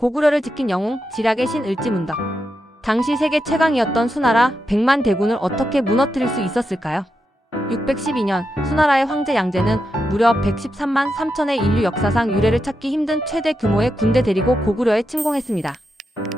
고구려를 지킨 영웅, 지략의 신 을지문덕. 당시 세계 최강이었던 수나라 100만 대군을 어떻게 무너뜨릴 수 있었을까요? 612년 수나라의 황제 양제는 무려 113만 3천의 인류 역사상 유례를 찾기 힘든 최대 규모의 군대 데리고 고구려에 침공했습니다.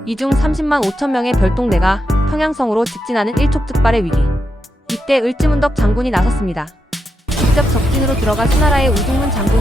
이 중 30만 5천 명의 별동대가 평양성으로 직진하는 일촉즉발의 위기. 이때 을지문덕 장군이 나섰습니다. 직접 적진으로 들어가 수나라의 우중문 장군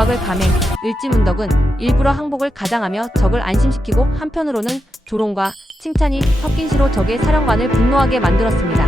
을 만나는 도각을 감행, 을지문덕은 일부러 항복을 가장하며 적을 안심시키고 한편으로는 조롱과 칭찬이 섞인 시로 적의 사령관을 분노하게 만들었습니다.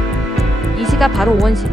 이 시가 바로 오원시.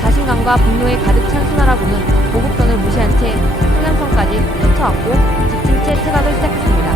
자신감과 분노에 가득 찬 수나라군은 보급선을 무시한 채 평양성까지 쫓아왔고 지친 채 퇴각을 시작했습니다.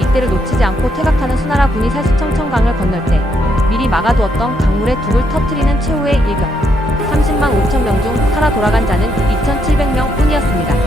이때를 놓치지 않고 퇴각하는 수나라군이 사시청천강을 건널 때 미리 막아두었던 강물에 둑을 터트리는 최후의 일격. 30만 5천 명 중 살아 돌아간 자는 2,700명 뿐이었습니다.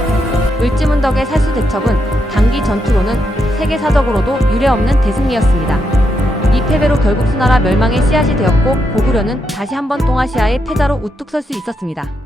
을지문덕의 살수 대첩은 단기 전투로는 세계 사적으로도 유례없는 대승리였습니다. 이 패배로 결국 수나라 멸망의 씨앗이 되었고 고구려는 다시 한 번 동아시아의 패자로 우뚝 설 수 있었습니다.